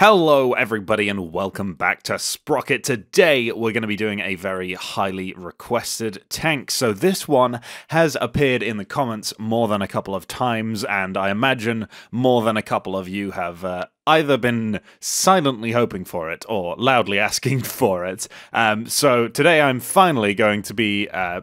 Hello, everybody, and welcome back to Sprocket. Today, we're going to be doing a very highly requested tank. So, this one has appeared in the comments more than a couple of times, and I imagine more than a couple of you have uh, either been silently hoping for it or loudly asking for it. Um, so, today, I'm finally going to be. Uh,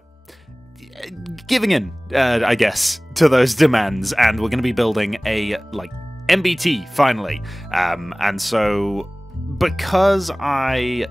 giving in, uh, I guess, to those demands, and we're going to be building a like MBT finally. Um, and so, because I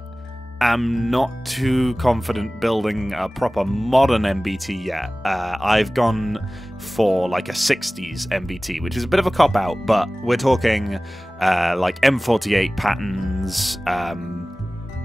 am not too confident building a proper modern MBT yet, uh, I've gone for like a 60s MBT, which is a bit of a cop out, but we're talking uh, like M48 Pattons. Um,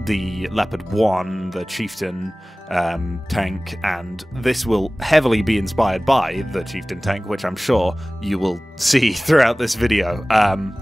the Leopard 1, the Chieftain um, tank, and this will heavily be inspired by the Chieftain tank, which I'm sure you will see throughout this video. Um,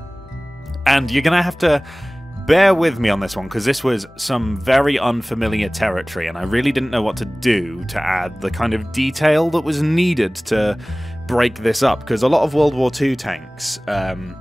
and you're going to have to bear with me on this one because this was some very unfamiliar territory, and I really didn't know what to do to add the kind of detail that was needed to break this up. Because a lot of World War II tanks, um,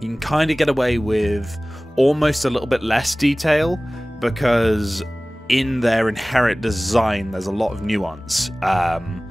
you can kind of get away with almost a little bit less detail because in their inherent design there's a lot of nuance. Um,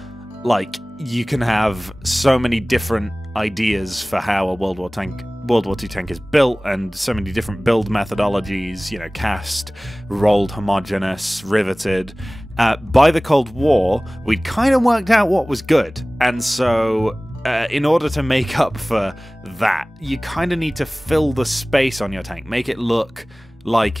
like you can have so many different ideas for how a World War tank World War II tank is built and so many different build methodologies, you know, cast, rolled homogeneous, riveted. Uh, by the Cold War, we'd kind of worked out what was good. And so uh, in order to make up for that, you kind of need to fill the space on your tank, make it look like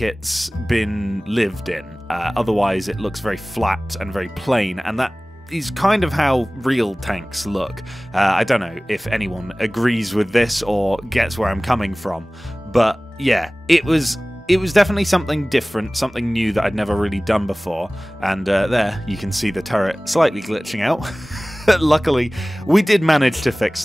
it's been lived in. Uh, otherwise, it looks very flat and very plain, and that is kind of how real tanks look. Uh, I don't know if anyone agrees with this or gets where I'm coming from, but yeah, it was it was definitely something different, something new that I'd never really done before. And uh, there, you can see the turret slightly glitching out. Luckily, we did manage to fix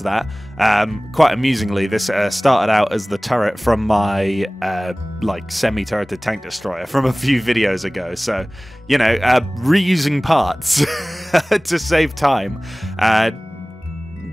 that. Um, quite amusingly, this uh, started out as the turret from my uh, like semi-turreted tank destroyer from a few videos ago. So, you know, uh, reusing parts to save time. Uh,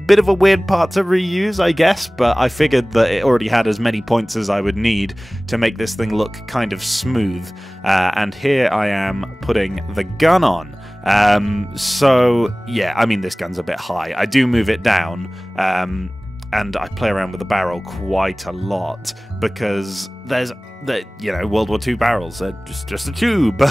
bit of a weird part to reuse, I guess, but I figured that it already had as many points as I would need to make this thing look kind of smooth. Uh, and here I am putting the gun on. Um, so, yeah, I mean, this gun's a bit high. I do move it down, um, and I play around with the barrel quite a lot because there's the you know World War II barrels are just just a tube.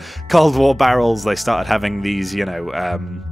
Cold War barrels they started having these you know um,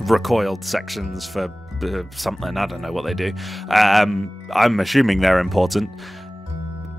recoiled sections for uh, something I don't know what they do. Um, I'm assuming they're important.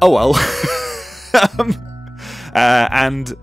Oh well. um, uh, and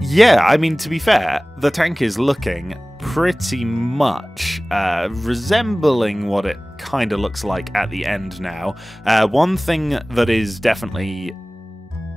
yeah, I mean, to be fair, the tank is looking pretty much uh, resembling what it kind of looks like at the end now. Uh, one thing that is definitely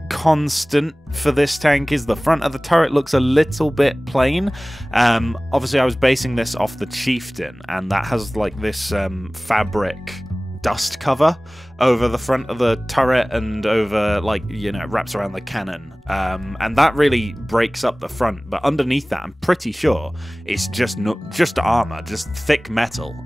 constant for this tank is the front of the turret looks a little bit plain. Um, obviously, I was basing this off the Chieftain, and that has like this um, fabric dust cover over the front of the turret and over like you know wraps around the cannon. Um, and that really breaks up the front but underneath that i'm pretty sure it's just not just armor just thick metal.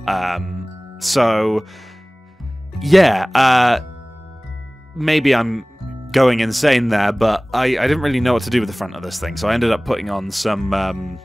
Um, so yeah uh, maybe i'm going insane there but I, I didn't really know what to do with the front of this thing so i ended up putting on some um,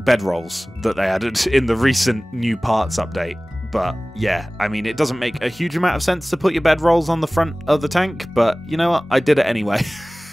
bed rolls that they added in the recent new parts update but yeah, I mean, it doesn't make a huge amount of sense to put your bedrolls on the front of the tank, but you know what? I did it anyway.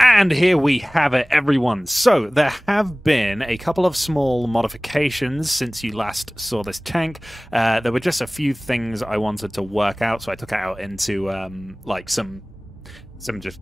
And here we have it, everyone. So, there have been a couple of small modifications since you last saw this tank. Uh, there were just a few things I wanted to work out, so I took it out into um, like some some just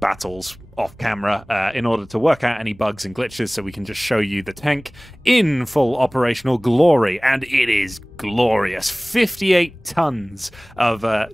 battles off camera uh, in order to work out any bugs and glitches so we can just show you the tank in full operational glory. And it is glorious. 58 tons of. Uh,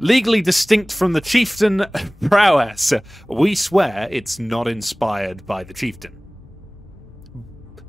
legally distinct from the chieftain prowess. We swear it's not inspired by the chieftain.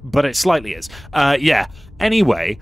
But it slightly is. Uh, yeah. Anyway,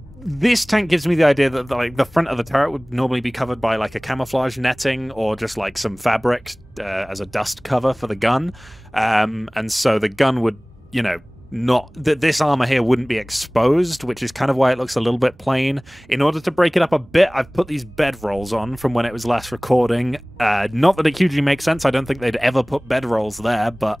this tank gives me the idea that like the front of the turret would normally be covered by like a camouflage netting or just like some fabric uh, as a dust cover for the gun, um, and so the gun would you know not that this armor here wouldn't be exposed, which is kind of why it looks a little bit plain. In order to break it up a bit, I've put these bed rolls on from when it was last recording. Uh, not that it hugely makes sense. I don't think they'd ever put bed rolls there, but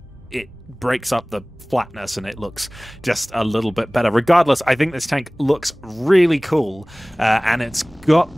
breaks up the flatness and it looks just a little bit better. Regardless, I think this tank looks really cool, uh, and it's got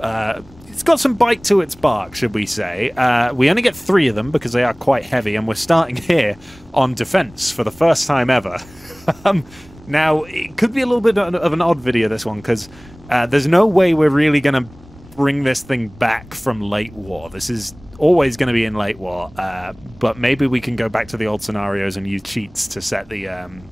uh, it's got some bite to its bark, should we say. Uh, we only get three of them because they are quite heavy, and we're starting here on defense for the first time ever. um, now, it could be a little bit of an odd video, this one, because uh, there's no way we're really going to bring this thing back from late war. This is always going to be in late war, uh, but maybe we can go back to the old scenarios and use cheats to set the um,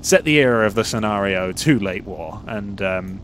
set the era of the scenario to late war, and um,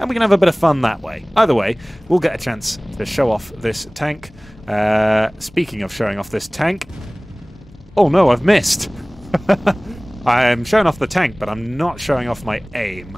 and we can have a bit of fun that way. Either way, we'll get a chance to show off this tank. Uh, speaking of showing off this tank... Oh no, I've missed! I'm showing off the tank, but I'm not showing off my aim.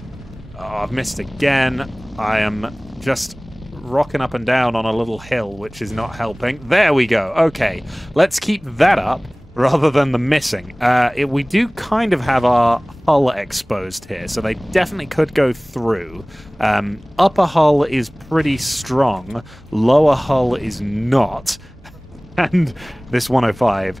Oh, I've missed again. I am just rocking up and down on a little hill, which is not helping. There we go. Okay, let's keep that up rather than the missing. Uh, it, we do kind of have our hull exposed here, so they definitely could go through. Um, upper hull is pretty strong, lower hull is not, and this 105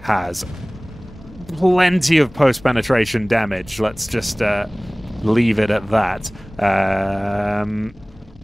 has plenty of post-penetration damage. Let's just uh, leave it at that. Um,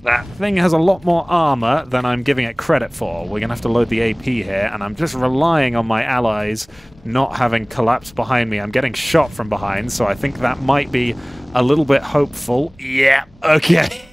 that thing has a lot more armor than I'm giving it credit for. We're going to have to load the AP here, and I'm just relying on my allies not having collapsed behind me. I'm getting shot from behind, so I think that might be a little bit hopeful. Yeah, okay.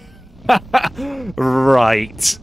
right.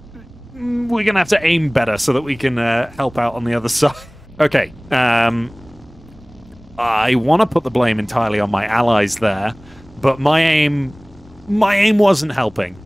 We're going to have to aim better so that we can uh, help out on the other side. okay, um... I want to put the blame entirely on my allies there, but my aim... My aim wasn't helping.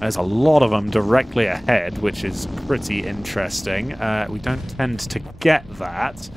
There's a lot of them directly ahead, which is pretty interesting. Uh, we don't tend to get that.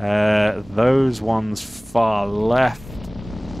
Uh, those ones far left.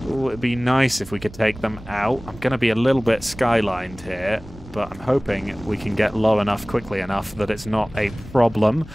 Ooh, it'd be nice if we could take them out. I'm going to be a little bit skylined here, but I'm hoping we can get low enough quickly enough that it's not a problem.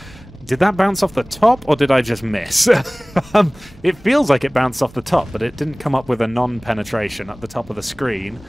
Did that bounce off the top, or did I just miss? um, it feels like it bounced off the top, but it didn't come up with a non-penetration at the top of the screen.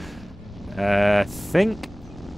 Uh, think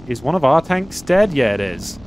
is one of our tanks dead? Yeah, it is.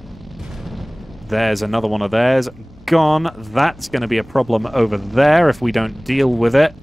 There's another one of theirs. Gone. That's going to be a problem over there if we don't deal with it.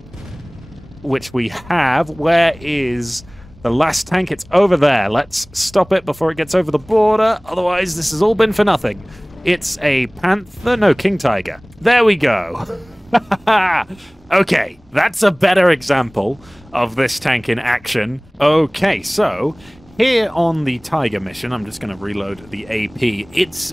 Which we have. Where is the last tank? It's over there. Let's stop it before it gets over the border. Otherwise, this has all been for nothing. It's a Panther? No, King Tiger. There we go. okay, that's a better example of this tank in action. Okay, so here on the Tiger mission, I'm just going to reload the AP. It's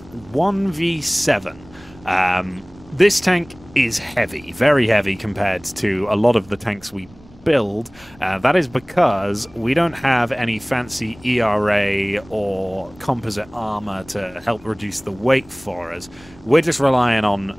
1v7. Um, this tank is heavy, very heavy compared to a lot of the tanks we build. Uh, that is because we don't have any fancy ERA or composite armor to help reduce the weight for us. We're just relying on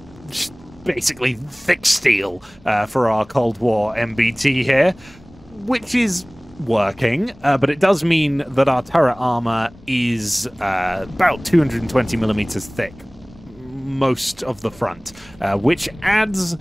basically thick steel uh, for our Cold War MBT here, which is working, uh, but it does mean that our turret armor is uh, about 220 millimeters thick, most of the front, uh, which adds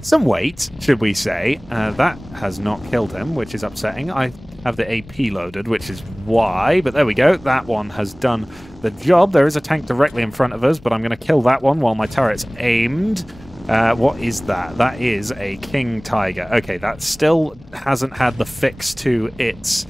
some weight, should we say. Uh, that has not killed him, which is upsetting. I have the AP loaded, which is why, but there we go. That one has done the job. There is a tank directly in front of us, but I'm going to kill that one while my turret's aimed. Uh, what is that? That is a King Tiger. Okay, that still hasn't had the fix to its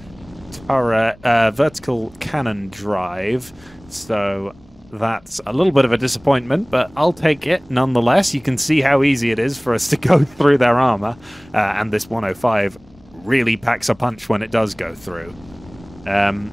turret, uh, vertical cannon drive, so that's a little bit of a disappointment, but I'll take it nonetheless. You can see how easy it is for us to go through their armor, uh, and this 105 really packs a punch when it does go through. Um,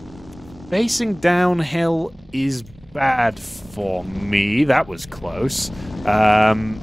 facing downhill is bad for me. That was close. Um,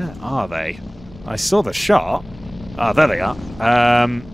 where are they? I saw the shot. Ah, there they are. Um,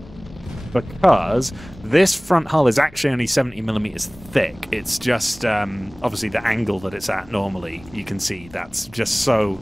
because this front hull is actually only 70 millimeters thick. It's just, um, obviously, the angle that it's at normally, you can see that's just so,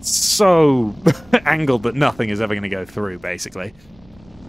so angled that nothing is ever going to go through, basically.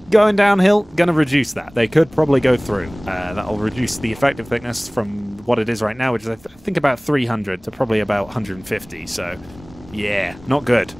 Going downhill, going to reduce that. They could probably go through. Uh, that'll reduce the effective thickness from what it is right now, which is, I, th I think, about 300 to probably about 150. So, yeah, not good.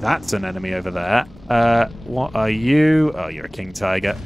That's an enemy over there. Uh, what are you? Oh, you're a king tiger.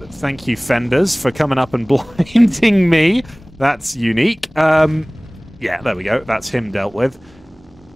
Thank you, Fenders, for coming up and blinding me. That's unique. Um, yeah, there we go. That's him dealt with.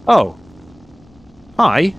Oh. Hi.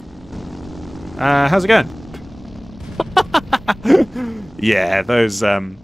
Uh, how's it going? yeah, those um,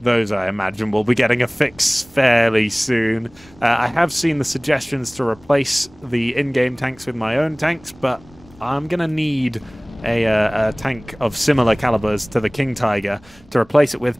those I imagine will be getting a fix fairly soon. Uh, I have seen the suggestions to replace the in-game tanks with my own tanks, but I'm gonna need a, uh, a tank of similar calibers to the King Tiger to replace it with.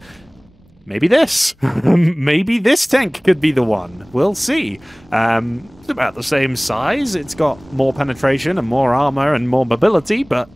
Maybe this. Maybe this tank could be the one. We'll see. Um, it's about the same size. It's got more penetration and more armor and more mobility, but,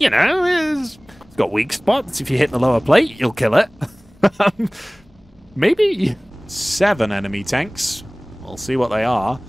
you know, it's got weak spots. If you hit the lower plate, you'll kill it. Maybe seven enemy tanks. We'll see what they are.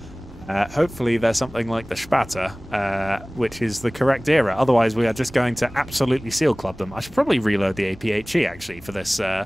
Uh, hopefully they're something like the Spatter, uh, which is the correct era. Otherwise, we are just going to absolutely seal club them. I should probably reload the APHE, actually, for this uh,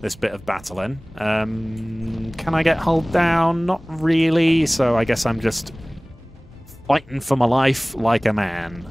this bit of battling. Um, can I get hulled down? Not really, so I guess I'm just fighting for my life like a man.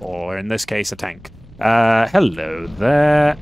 Or, in this case, a tank. Uh, hello there.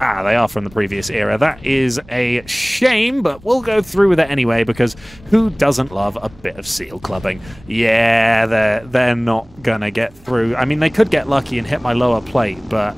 Ah, they are from the previous era. That is a shame, but we'll go through with it anyway, because who doesn't love a bit of seal clubbing? Yeah, they're, they're not going to get through. I mean, they could get lucky and hit my lower plate, but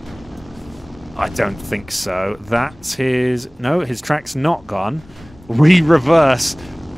I don't think so. That's his... No, his track's not gone. We reverse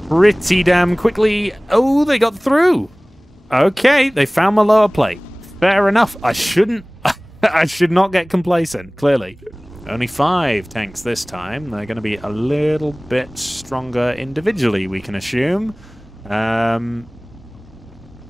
pretty damn quickly. Oh, they got through. Okay, they found my lower plate. Fair enough. I shouldn't... I should not get complacent, clearly. Only five tanks this time. They're going to be a little bit stronger individually, we can assume. Um,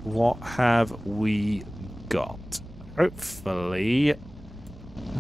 what have we got? Hopefully...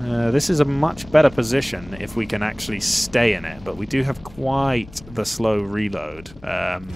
Uh, this is a much better position if we can actually stay in it, but we do have quite the slow reload. Um,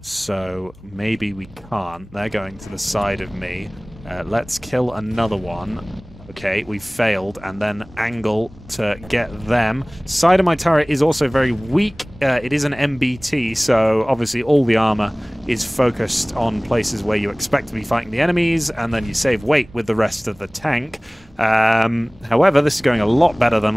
so maybe we can't. They're going to the side of me. Uh, let's kill another one. Okay, we failed, and then angle to get them. Side of my turret is also very weak. Uh, it is an MBT, so obviously all the armor is focused on places where you expect to be fighting the enemies, and then you save weight with the rest of the tank. Um, however, this is going a lot better than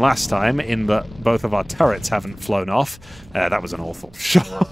last time, in that both of our turrets haven't flown off. Uh, that was an awful shot.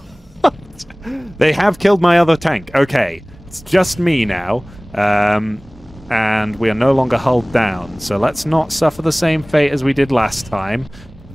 they have killed my other tank. Okay, it's just me now. Um, and we are no longer hulled down. So let's not suffer the same fate as we did last time.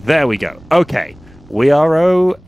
There we go. Okay. We are oh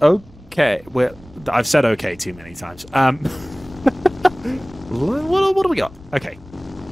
okay. We're I've said okay too many times. Um what, what do we got? Okay.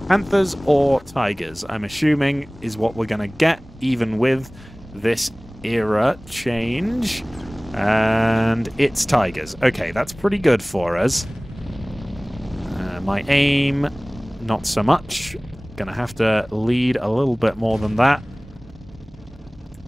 Panthers or tigers, I'm assuming, is what we're going to get, even with this era change. And it's tigers. Okay, that's pretty good for us. Uh, my aim not so much. Gonna have to lead a little bit more than that.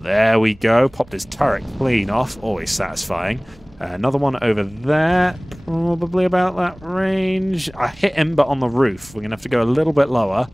There we go. Popped his turret clean off. Always satisfying. Uh, another one over there. Probably about that range. I hit him, but on the roof. We're to have to go a little bit lower.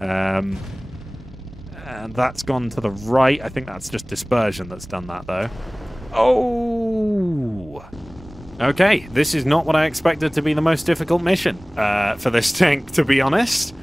Um, and that's gone to the right. I think that's just dispersion that's done that, though. Oh! Okay, this is not what I expected to be the most difficult mission uh, for this tank, to be honest.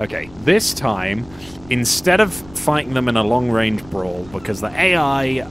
Okay, this time, instead of fighting them in a long-range brawl, because the AI,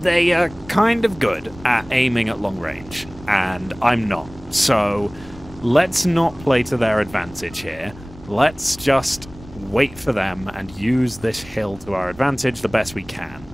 they are kind of good at aiming at long range, and I'm not. So, let's not play to their advantage here. Let's just wait for them and use this hill to our advantage the best we can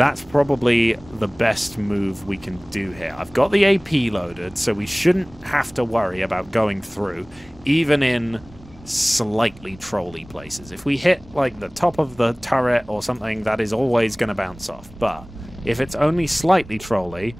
that's probably the best move we can do here. I've got the AP loaded, so we shouldn't have to worry about going through, even in slightly trolly places. If we hit, like, the top of the turret or something, that is always going to bounce off. But if it's only slightly trolly,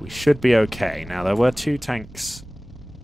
we should be okay. Now, there were two tanks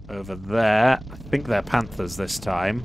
over there. I think they're Panthers this time.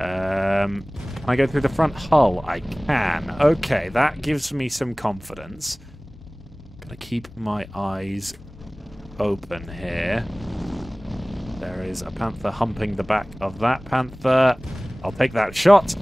Um, can I go through the front hull? I can. Okay, that gives me some confidence. Gotta keep my eyes open here. There is a panther humping the back of that panther. I'll take that shot.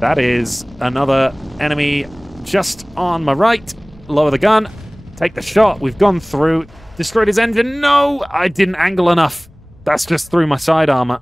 That is another enemy just on my right. Lower the gun. Take the shot. We've gone through. Destroyed his engine. No, I didn't angle enough. That's just through my side armor.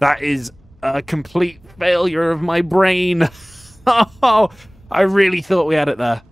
That is a complete failure of my brain. oh, I really thought we had it there.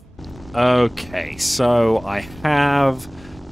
Okay, so I have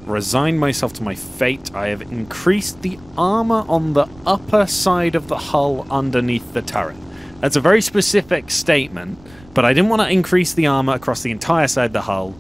resigned myself to my fate. I have increased the armor on the upper side of the hull underneath the turret. That's a very specific statement, but I didn't want to increase the armor across the entire side of the hull,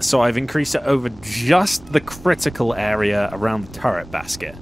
so I've increased it over just the critical area around the turret basket.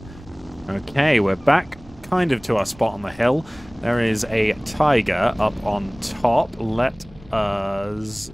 Okay, we're back kind of to our spot on the hill. There is a tiger up on top. Let us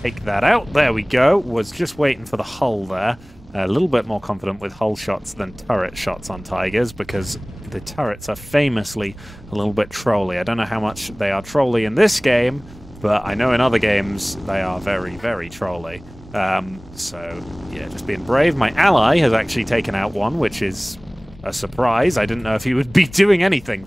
take that out. There we go. Was just waiting for the hull there. A little bit more confident with hull shots than turret shots on Tigers because the turrets are famously a little bit trolly. I don't know how much they are trolly in this game, but I know in other games they are very, very trolly. Um, so, yeah, just being brave. My ally has actually taken out one, which is a surprise. I didn't know if he would be doing anything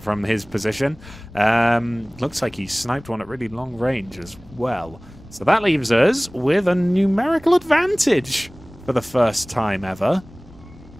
from his position. Um, looks like he sniped one at really long range as well. So that leaves us with a numerical advantage for the first time ever.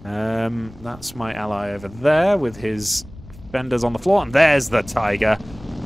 Um, that's my ally over there with his fenders on the floor. And there's the tiger.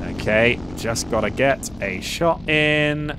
Okay, just got to get a shot in.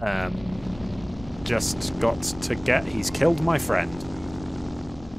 Um, just got to get... He's killed my friend.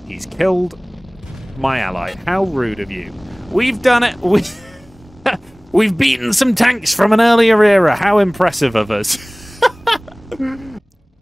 He's killed my ally. How rude of you. We've done it. We We've beaten some tanks from an earlier era. How impressive of us.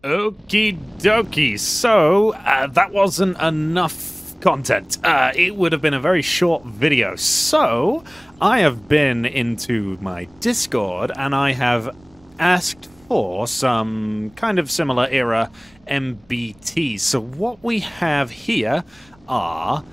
Okie dokie. So, uh, that wasn't enough content. Uh, it would have been a very short video. So, I have been into my Discord and I have asked for some kind of similar era MBTs. So, what we have here are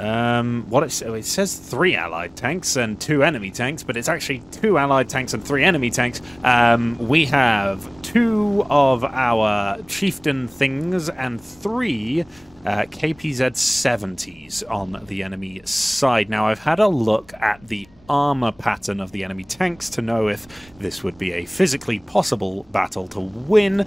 um, what it, it, says three allied tanks and two enemy tanks, but it's actually two allied tanks and three enemy tanks. Um, we have two of our chieftain things and three uh, KPZ 70s on the enemy side. Now, I've had a look at the armor pattern of the enemy tanks to know if this would be a physically possible battle to win,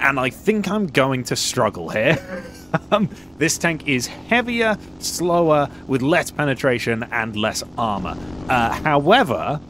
and I think I'm going to struggle here. um, this tank is heavier, slower, with less penetration and less armor. Uh, however,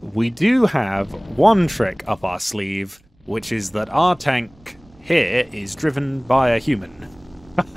we do have one trick up our sleeve, which is that our tank here is driven by a human.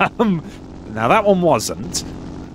um, now that one wasn't,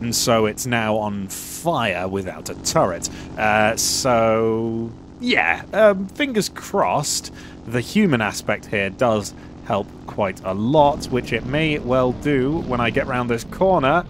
and so it's now on fire without a turret. Uh, so, yeah, um, fingers crossed, the human aspect here does help quite a lot, which it may well do when I get round this corner.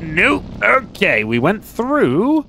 Nope. Okay, we went through,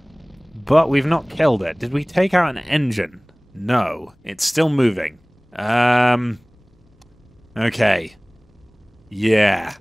but we've not killed it. Did we take out an engine? No, it's still moving. Um, okay. Yeah.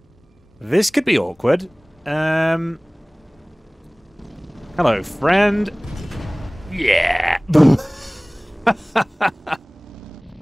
This could be awkward. Um. Hello, friend. Yeah.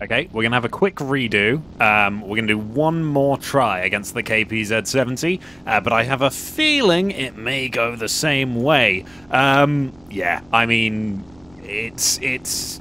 okay, we're going to have a quick redo. Um, we're going to do one more try against the KPZ-70, uh, but I have a feeling it may go the same way. Um, yeah, I mean, it's it's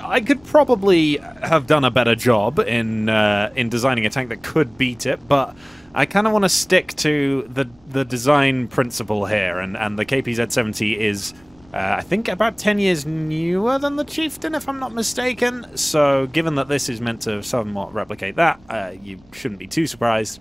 I could probably have done a better job in uh, in designing a tank that could beat it, but I kind of want to stick to the the design principle here, and, and the KPZ-70 is, uh, I think, about 10 years newer than the Chieftain, if I'm not mistaken. So given that this is meant to somewhat replicate that, uh, you shouldn't be too surprised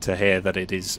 to hear that it is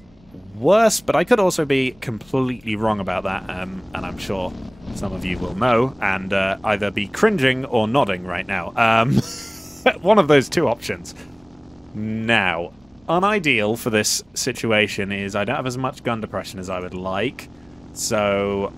worse, but I could also be completely wrong about that, um, and I'm sure some of you will know, and uh, either be cringing or nodding right now. Um, one of those two options. Now, unideal for this situation is I don't have as much gun depression as I would like. So,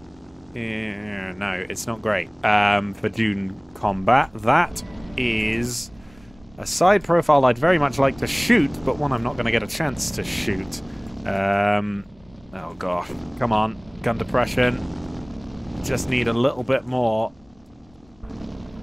yeah, no, it's not great. Um, for Dune combat, that is a side profile I'd very much like to shoot, but one I'm not going to get a chance to shoot. Um, oh, gosh. Come on. Gun depression. Just need a little bit more.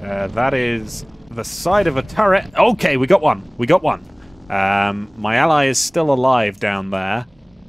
Uh, that is the side of a turret. Okay, we got one. We got one. Um, my ally is still alive down there.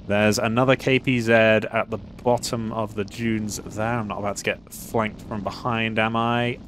There's another KPZ at the bottom of the dunes there. I'm not about to get flanked from behind, am I?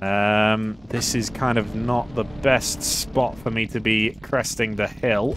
Um, this is kind of not the best spot for me to be cresting the hill.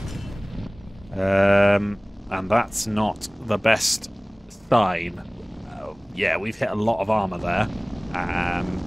Um, and that's not the best sign. Yeah, we've hit a lot of armor there. Um,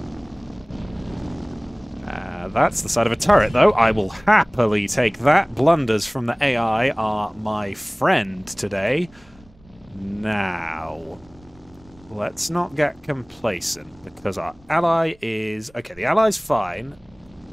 uh, that's the side of a turret, though. I will happily take that. Blunders from the AI are my friend today. Now, let's not get complacent, because our ally is... Okay, the ally's fine.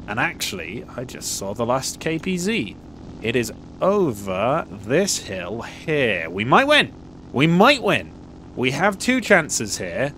And actually, I just saw the last KPZ. It is over this hill here. We might win. We might win. We have two chances here.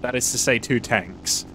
That is to say, two tanks.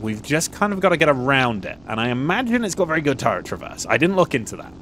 We've just kind of got to get around it. And I imagine it's got very good turret traverse. I didn't look into that.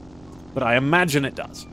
But I imagine it does.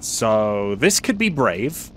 So this could be brave.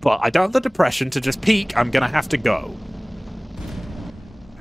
But I don't have the depression to just peek. I'm going to have to go.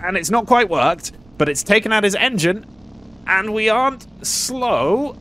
And it's not quite worked. But it's taken out his engine. And we aren't slow.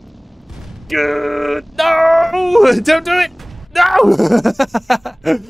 Good. No! Don't do it! No!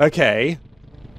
okay.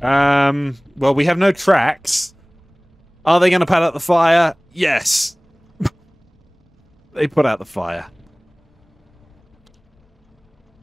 Um, well, we have no tracks. Are they going to put out the fire? Yes. they put out the fire.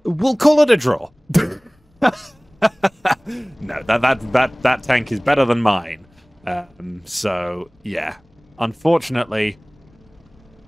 We'll call it a draw. no, that, that, that, that tank is better than mine. Um, so, yeah. Unfortunately,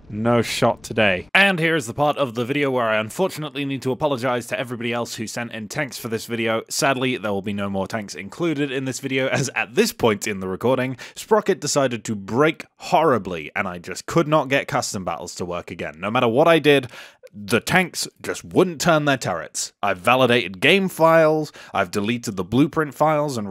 no shot today. And here is the part of the video where I unfortunately need to apologize to everybody else who sent in tanks for this video. Sadly, there will be no more tanks included in this video, as at this point in the recording, Sprocket decided to break horribly, and I just could not get custom battles to work again. No matter what I did, the tanks just wouldn't turn their turrets. I've validated game files, I've deleted the blueprint files and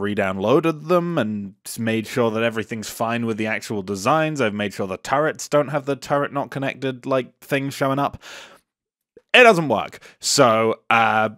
re-downloaded them and made sure that everything's fine with the actual designs. I've made sure the turrets don't have the turret not connected like things showing up. It doesn't work. So, uh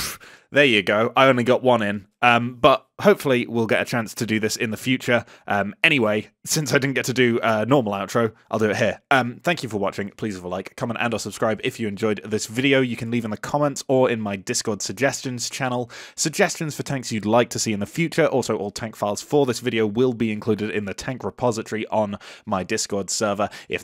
there you go. I only got one in. Um, but hopefully we'll get a chance to do this in the future. Um, anyway, since I didn't get to do a normal outro, I'll do it here. Um, thank you for watching. Please leave a like, comment, and or subscribe if you enjoyed this video. You can leave in the comments or in my Discord suggestions channel suggestions for tanks you'd like to see in the future. Also, all tank files for this video will be included in the tank repository on my Discord server. If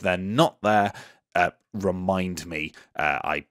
they're not there, uh, remind me. Uh, I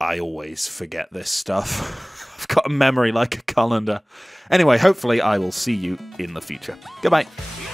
I always forget this stuff. I've got a memory like a calendar. Anyway, hopefully I will see you in the future. Goodbye.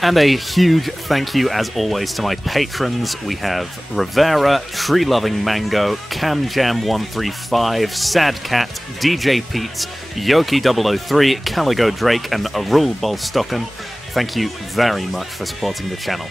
And a huge thank you, as always, to my patrons. We have Rivera, Tree Loving Mango, Cam Jam 135 Sad Cat, DJ Pete's, Yoki 003, Caligo Drake, and Arul Bolstocken. Thank you very much for supporting the channel.